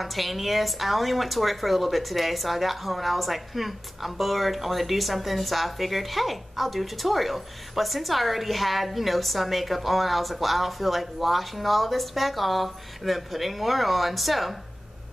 spontaneous. I only went to work for a little bit today, so I got home and I was like, hmm, I'm bored. I want to do something, so I figured, hey, I'll do a tutorial. But since I already had, you know, some makeup on, I was like, well, I don't feel like washing all of this back off and then putting more on. So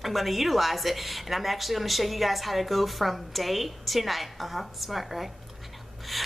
I'm going to utilize it, and I'm actually going to show you guys how to go from day to night. Uh-huh, smart, right?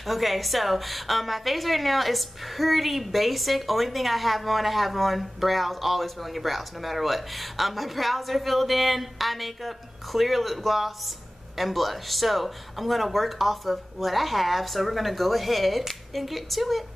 Okay, so um, my face right now is pretty basic. Only thing I have on, I have on brows. Always fill in your brows, no matter what. Um, my brows are filled in, eye makeup, clear lip gloss, and blush. So I'm going to work off of what I have. So we're going to go ahead and get to it.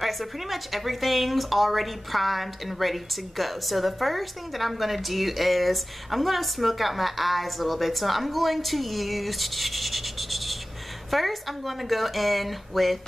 Alright, so pretty much everything's already primed and ready to go. So the first thing that I'm going to do is I'm going to smoke out my eyes a little bit. So I'm going to use First, I'm going to go in with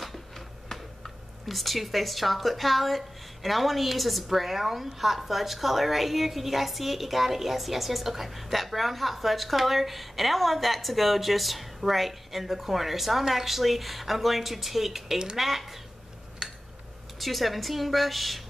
this Too Faced chocolate palette. And I want to use this brown hot fudge color right here. Can you guys see it? You got it? Yes, yes, yes. Okay. That brown hot fudge color. And I want that to go just right in the corner. So I'm actually, I'm going to take a MAC 217 brush.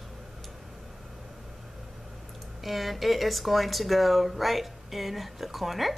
And it is going to go right in the corner.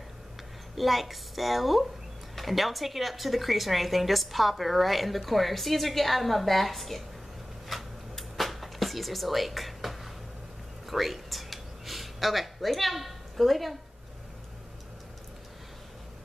Like so. And don't take it up to the crease or anything. Just pop it right in the corner. Caesar, get out of my basket. Caesar's awake. Great. Okay, lay down. Go lay down.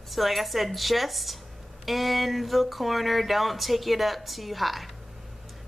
So like I said, just in the corner. Don't take it up too high.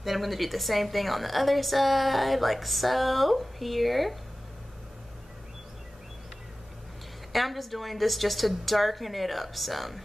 Then I'm going to do the same thing on the other side, like so, here. And I'm just doing this just to darken it up some.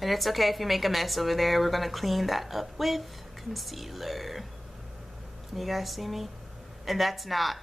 And it's okay if you make a mess over there. We're going to clean that up with concealer. You guys see me? And that's not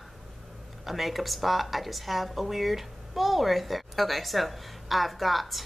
a makeup spot. I just have a weird mole right there. Okay, so I've got...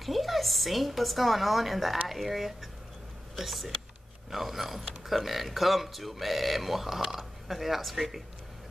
Can you guys see what's going on in the eye area? Let's see. No, no. Come in. Come to me. Mwahaha. Okay, that was creepy.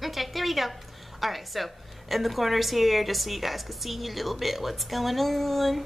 Okay, there we go. Alright, so in the corners here, just so you guys can see a little bit what's going on.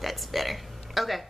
That's better. Okay.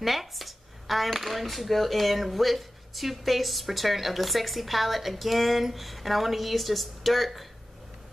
Next, I'm going to go in with Too Faced Return of the Sexy palette again. And I want to use this dark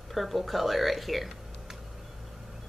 purple color right here.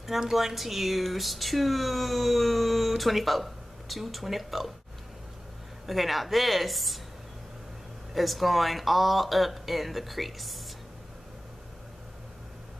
And I'm going to use 224. 224. Okay, now this is going all up in the crease.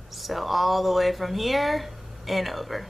So all the way from here and over.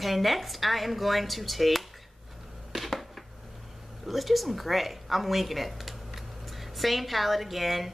Okay, next I am going to take, let's do some gray. I'm winging it. Same palette again.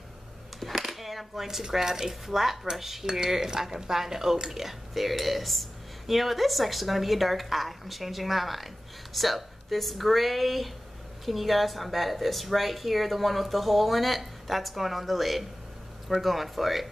And I'm going to grab a flat brush here if I can find it. Oh yeah, there it is. You know what, this is actually going to be a dark eye. I'm changing my mind. So, this gray, can you guys, I'm bad at this, right here, the one with the hole in it, that's going on the lid. We're going for it.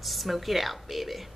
Smoke it out, baby.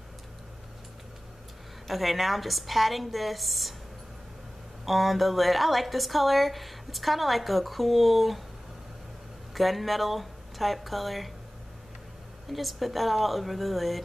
Okay, now I'm just patting this on the lid. I like this color. It's kind of like a cool gunmetal type color. And just put that all over the lid.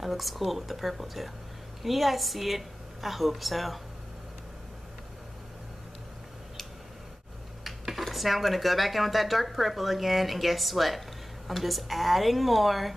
That looks cool with the purple too. Can you guys see it? I hope so. So now I'm going to go back in with that dark purple again and guess what? I'm just adding more.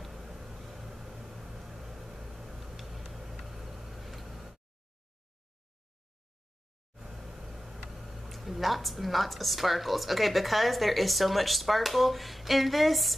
Lots and lots of sparkles. Okay, because there is so much sparkle in this,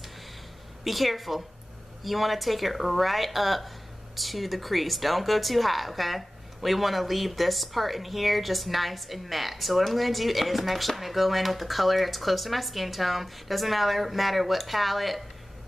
be careful. You want to take it right up to the crease. Don't go too high, okay? We want to leave this part in here just nice and matte. So what I'm going to do is I'm actually going to go in with the color that's close to my skin tone. Doesn't matter, matter what palette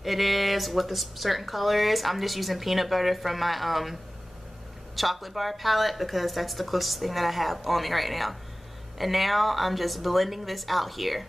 it is, what the certain color is. I'm just using peanut butter from my um, chocolate bar palette because that's the closest thing that I have on me right now. And now I'm just blending this out here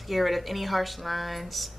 to get rid of any harsh lines.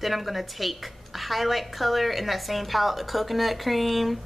Then I'm gonna take a highlight color in that same palette, the coconut cream.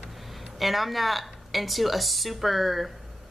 And I'm not into a super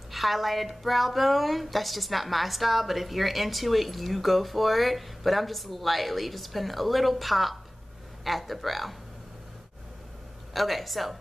highlighted brow bone. That's just not my style, but if you're into it, you go for it. But I'm just lightly, just putting a little pop at the brow. Okay, so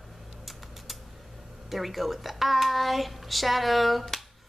there we go with the eye, shadow.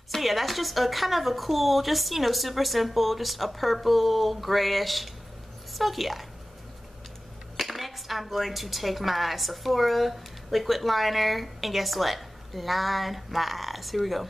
So yeah, that's just a kind of a cool, just, you know, super simple, just a purple, grayish, smoky eye. Next, I'm going to take my Sephora liquid liner, and guess what? Line my eyes. Here we go.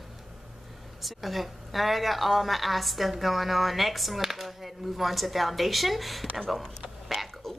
Okay, now I got all my eye stuff going on. Next, I'm gonna go ahead and move on to foundation. I'm going back, ooh,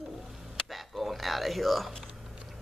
back on out of here.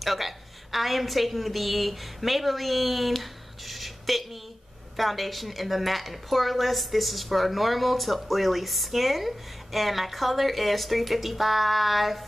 Okay, I am taking the Maybelline Fit Me foundation in the matte and poreless. This is for normal to oily skin. And my color is 355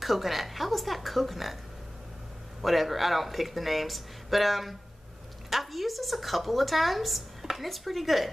coconut. How was that coconut? Whatever, I don't pick the names. But um, I've used this a couple of times and it's pretty good.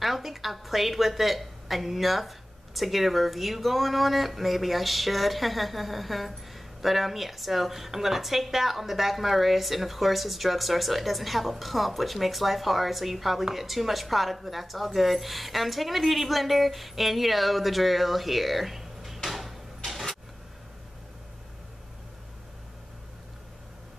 I don't think I've played with it enough to get a review going on it. Maybe I should. But um, yeah, so I'm gonna take that on the back of my wrist, and of course it's drugstore, so it doesn't have a pump, which makes life hard. So you probably get too much product, but that's all good. And I'm taking a beauty blender, and you know the drill here.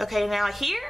Okay, now here,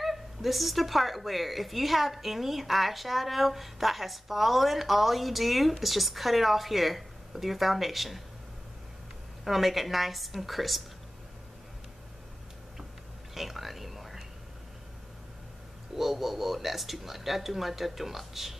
this is the part where if you have any eyeshadow that has fallen, all you do is just cut it off here with your foundation. It'll make it nice and crisp. Hang on anymore. Whoa, whoa, whoa, that's too much, that's too much, that's too much.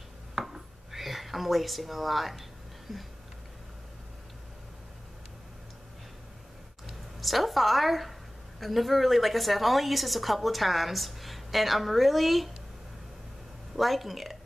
I'm wasting a lot. So far, I've never really, like I said, I've only used this a couple of times, and I'm really liking it.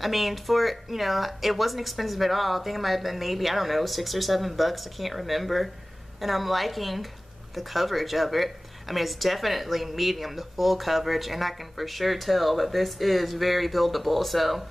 I mean, for, you know, it wasn't expensive at all. I think it might have been maybe, I don't know, six or seven bucks. I can't remember. And I'm liking the coverage of it. I mean, it's definitely medium, the full coverage, and I can for sure tell that this is very buildable, so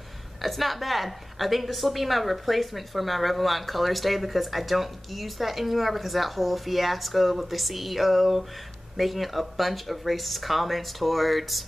that's not bad. I think this will be my replacement for my Revlon Color Stay because I don't use that anymore because that whole fiasco with the CEO making a bunch of racist comments towards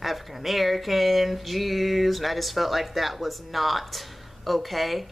African American, Jews, and I just felt like that was not okay.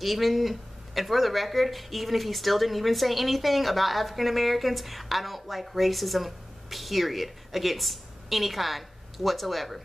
Even, and for the record, even if he still didn't even say anything about African Americans, I don't like racism, period, against any kind whatsoever.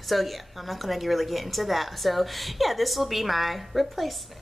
So yeah, I'm not gonna really get into that. So yeah, this will be my replacement.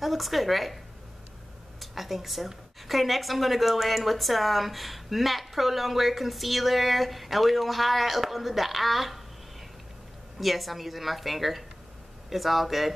That looks good, right? I think so. Okay, next I'm gonna go in with some MAC Pro Longwear Concealer and we're gonna highlight up under the eye. Yes, I'm using my finger. It's all good.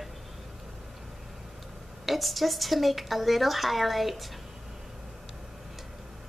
It's just to make a little highlight.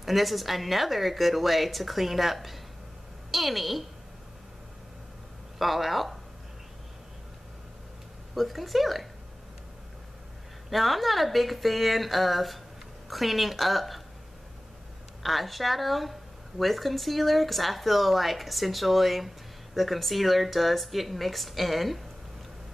And this is another good way to clean up any fallout with concealer. Now I'm not a big fan of cleaning up eyeshadow with concealer because I feel like essentially the concealer does get mixed in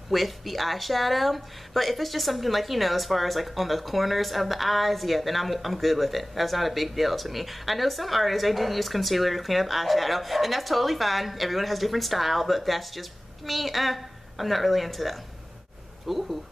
with the eyeshadow. But if it's just something like you know as far as like on the corners of the eyes yeah then I'm, I'm good with it. That's not a big deal to me. I know some artists they do use concealer to clean up eyeshadow and that's totally fine. Everyone has different style but that's just me eh, I'm not really into that. Ooh.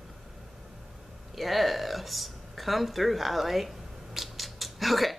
Yes. Come through highlight. Okay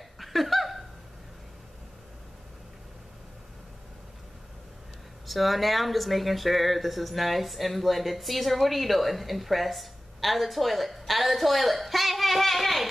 So now I'm just making sure this is nice and blended. Caesar, what are you doing? Impressed. Out of the toilet. Out of the toilet. Hey, hey, hey, hey!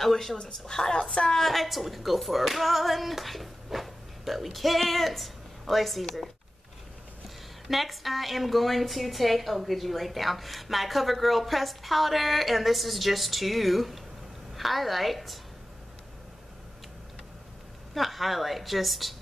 I wish it wasn't so hot outside so we could go for a run. But we can't. I like Caesar. Next, I am going to take, oh, good you laid down, my CoverGirl pressed powder, and this is just to highlight, not highlight, just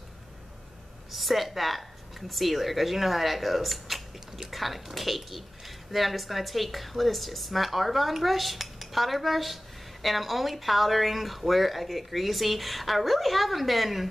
set that concealer because you know how that goes. It can get kind of cakey. Then I'm just going to take, what is this, my Arbonne brush, powder brush, and I'm only powdering where I get greasy. I really haven't been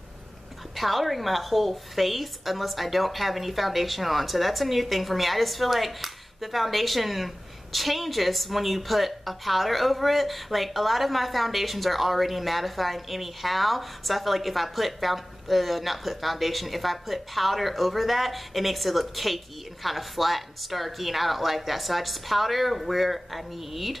powdering my whole face unless I don't have any foundation on. So that's a new thing for me. I just feel like the foundation changes when you put a powder over it. Like a lot of my foundations are already mattifying anyhow. So I feel like if I put found uh, not put foundation, if I put powder over that, it makes it look cakey and kind of flat and starky and I don't like that. So I just powder where I need.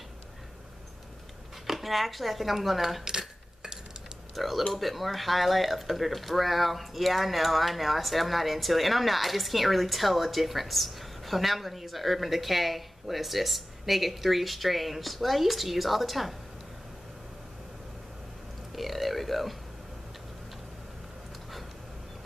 And actually I think I'm gonna throw a little bit more highlight up under the brow. Yeah, I know, I know. I said I'm not into it. And I'm not, I just can't really tell a difference. So now I'm gonna use an Urban Decay. What is this? Naked 3 Strange. What I used to use all the time. Yeah, there we go.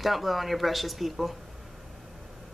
Don't blow on your brushes, people.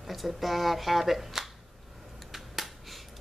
That's a bad habit.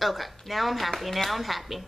Okay, now I'm happy, now I'm happy.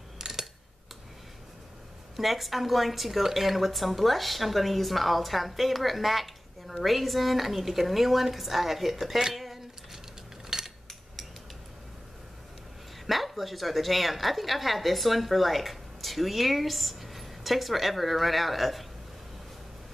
Next, I'm going to go in with some blush. I'm going to use my all-time favorite, MAC and Raizin. I need to get a new one because I have hit the pan. Blushes are the jam. I think I've had this one for like two years. takes forever to run out of.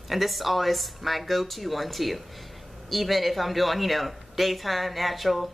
And this is always my go-to one too. Even if I'm doing, you know, daytime, natural,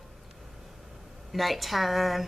nighttime,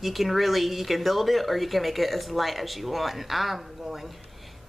you can really, you can build it or you can make it as light as you want. And I'm going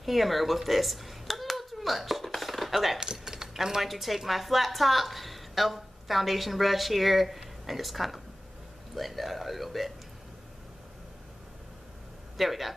hammer with this. A little too much. Okay, I'm going to take my flat top elf foundation brush here and just kind of blend that out a little bit. There we go.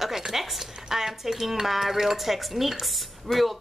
Okay, next I am taking my Real Techniques, Real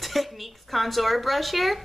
Techniques contour brush here.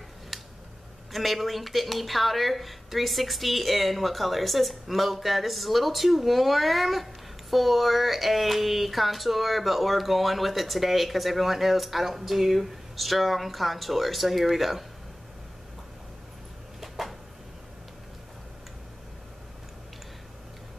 A Maybelline Fit Me Powder 360 in what color is this? Mocha. This is a little too warm for a contour, but we're going with it today because everyone knows I don't do strong contour. So here we go.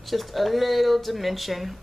Just a little dimension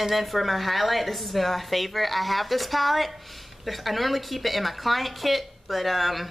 And then for my highlight, this has been my favorite. I have this palette. I normally keep it in my client kit, but um,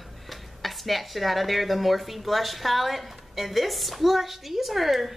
I snatched it out of there, the Morphe blush palette. And this blush, these are,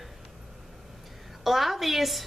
a lot of these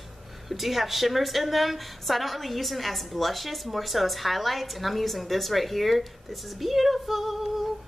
do have shimmers in them, so I don't really use them as blushes, more so as highlights, and I'm using this right here. This is beautiful.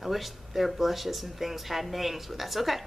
I wish their blushes and things had names, but that's okay.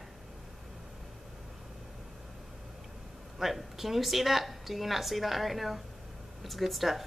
Like, can you see that? Do you not see that right now? It's good stuff.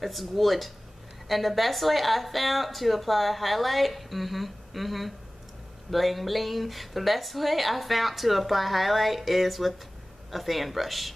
It's good. And the best way I found to apply highlight, mm-hmm, mm-hmm, bling bling. The best way I found to apply highlight is with a fan brush.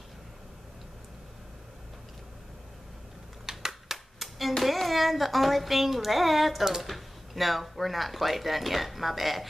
And then the only thing left, oh, no, we're not quite done yet, my bad.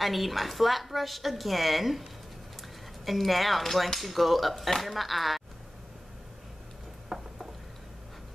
I need my flat brush again. And now I'm going to go up under my eye.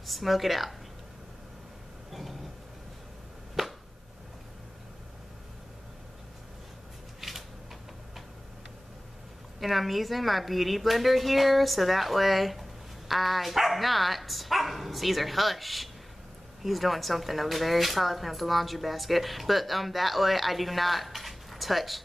Smoke it out. And I'm using my beauty blender here so that way I do not, Caesar hush. He's doing something over there. He's probably playing with the laundry basket. But um, that way I do not touch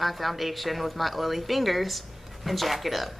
my foundation with my oily fingers and jack it up.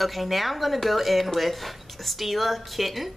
Okay, now I'm going to go in with Stila Kitten.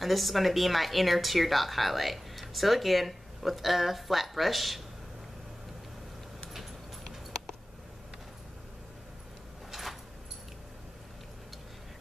And this is going to be my inner tear duct highlight. So again, with a flat brush.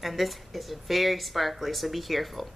And this is very sparkly, so be careful.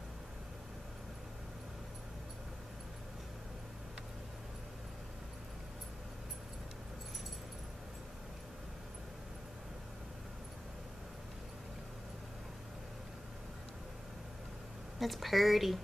It's pretty.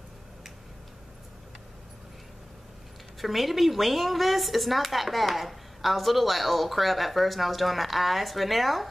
For me to be winging this, it's not that bad. I was a little like, oh crap at first when I was doing my eyes, but now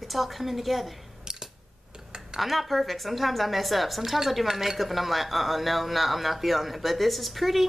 it's all coming together. I'm not perfect. Sometimes I mess up. Sometimes I do my makeup and I'm like, uh-uh, no, no, I'm not feeling it. But this is pretty,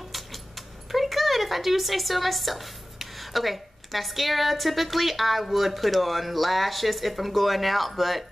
pretty good if I do say so myself. Okay, mascara, typically I would put on lashes if I'm going out, but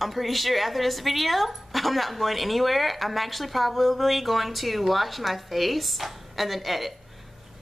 I'm pretty sure after this video, I'm not going anywhere. I'm actually probably going to wash my face and then edit.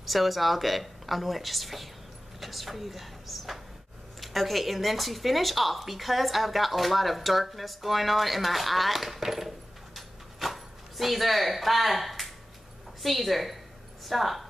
So it's all good. I'm doing it just for you. just for you guys. Okay, and then to finish off, because I've got a lot of darkness going on in my eye. Caesar, bye. Caesar, stop.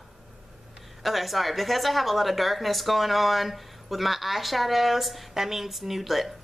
Okay, sorry. Because I have a lot of darkness going on with my eyeshadows, that means nude lip.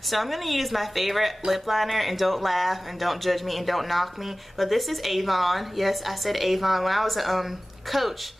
So I'm going to use my favorite lip liner, and don't laugh, and don't judge me, and don't knock me. But this is Avon. Yes, I said Avon. When I was a um, coach,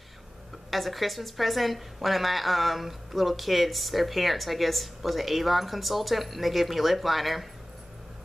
as a Christmas present, one of my um, little kids, their parents, I guess, was an Avon consultant, and they gave me lip liner.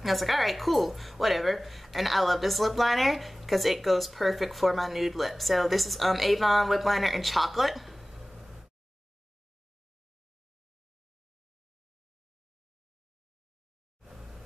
And I was like, all right, cool, whatever. And I love this lip liner because it goes perfect for my nude lip. So this is um, Avon lip liner in chocolate.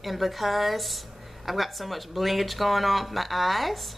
And because I've got so much blingage going on with my eyes,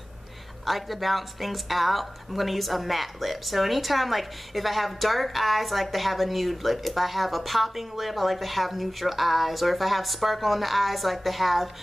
I like to balance things out. I'm to use a matte lip. So anytime, like, if I have dark eyes, I like to have a nude lip. If I have a popping lip, I like to have neutral eyes. Or if I have sparkle in the eyes, I like to have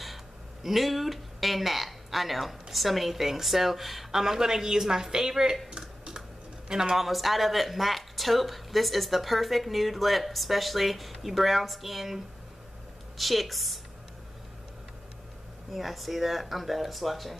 nude and matte. I know, so many things. So um, I'm to use my favorite, and I'm almost out of it, MAC Taupe. This is the perfect nude lip, especially you brown skin chicks. You guys see that? I'm bad at swatching.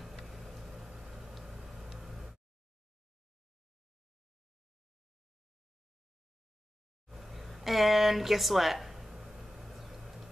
And guess what?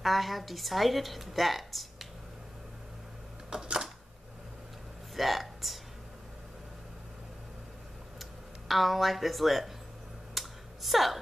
I have decided that that I don't like this lip. So,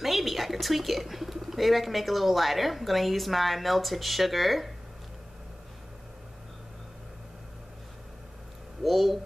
maybe I could tweak it. Maybe I can make it a little lighter. I'm to use my melted sugar. Whoa.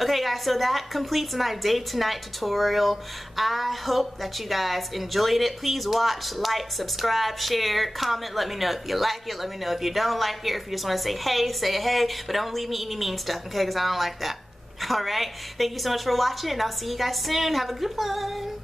Okay guys, so that completes my day to night tutorial. I hope that you guys enjoyed it. Please watch, like, subscribe, share, comment. Let me know if you like it. Let me know if you don't like it. Or if you just want to say hey, say hey. But don't leave me any mean stuff, okay? Because I don't like that. Alright, thank you so much for watching and I'll see you guys soon. Have a good one.